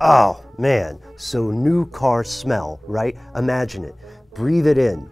Oh man, so new car smell, right? Imagine it. Breathe it in.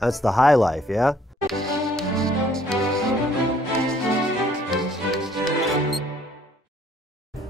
That's the high life, yeah?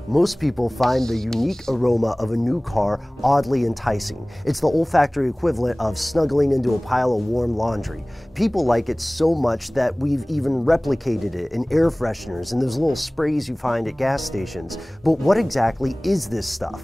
Most people find the unique aroma of a new car oddly enticing. It's the olfactory equivalent of snuggling into a pile of warm laundry. People like it so much that we've even replicated it in air fresheners and those little sprays you find at gas stations. But what exactly is this stuff?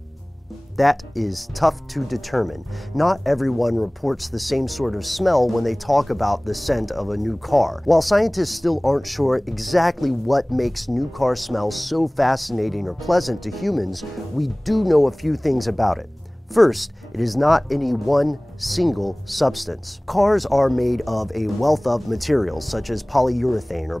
That is tough to determine. Not everyone reports the same sort of smell when they talk about the scent of a new car. While scientists still aren't sure exactly what makes new car smell so fascinating or pleasant to humans, we do know a few things about it. First, it is not any one single substance. Cars are made of a wealth of materials such as polyurethane or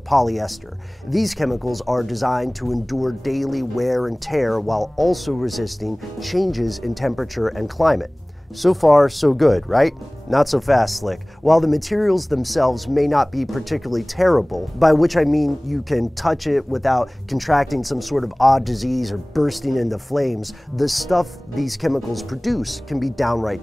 polyester. These chemicals are designed to endure daily wear and tear while also resisting changes in temperature and climate. So far, so good, right? Not so fast, Slick. While the materials themselves may not be particularly terrible, by which I mean you can touch it without contracting some sort of odd disease or bursting into flames, the stuff these chemicals produce can be downright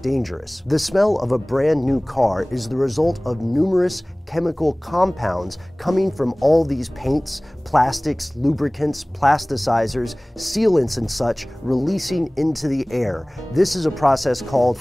dangerous. The smell of a brand new car is the result of numerous chemical compounds coming from all these paints, plastics, lubricants, plasticizers, sealants and such releasing into the air. This is a process called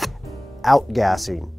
outgassing.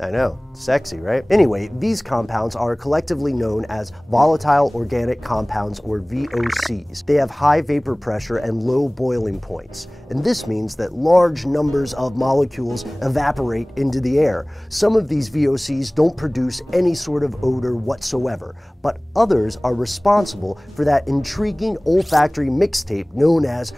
I know, sexy, right? Anyway, these compounds are collectively known as volatile organic compounds or VOCs. They have high vapor pressure and low boiling points, and this means that large numbers of molecules evaporate into the air. Some of these VOCs don't produce any sort of odor whatsoever, but others are responsible for that intriguing olfactory mixtape known as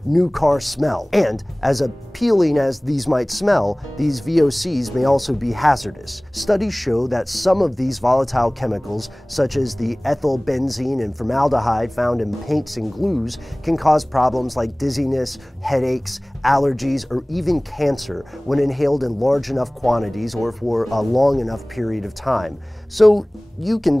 new car smell. And as appealing as these might smell, these VOCs may also be hazardous. Studies show that some of these volatile chemicals, such as the ethyl benzene and formaldehyde found in paints and glues, can cause problems like dizziness, headaches, allergies, or even cancer when inhaled in large enough quantities or for a long enough period of time. So you can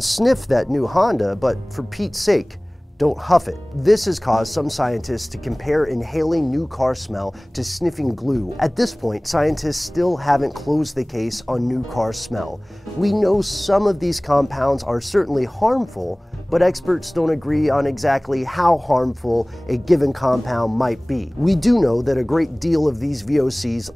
sniff that new Honda, but for Pete's sake, don't huff it. This has caused some scientists to compare inhaling new car smell to sniffing glue. At this point, scientists still haven't closed the case on new car smell. We know some of these compounds are certainly harmful, but experts don't agree on exactly how harmful a given compound might be. We do know that a great deal of these VOCs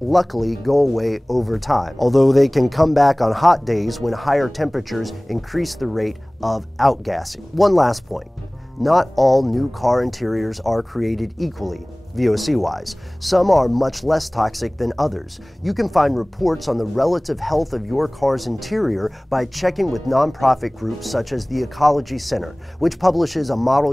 luckily go away over time, although they can come back on hot days when higher temperatures increase the rate of outgassing. One last point. Not all new car interiors are created equally. VOC wise. Some are much less toxic than others. You can find reports on the relative health of your car's interior by checking with nonprofit groups such as the Ecology Center, which publishes a model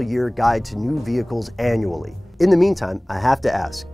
year guide to new vehicles annually. In the meantime, I have to ask,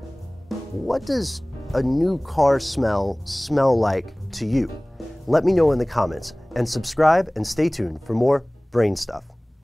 what does a new car smell smell like to you? Let me know in the comments and subscribe and stay tuned for more brain stuff.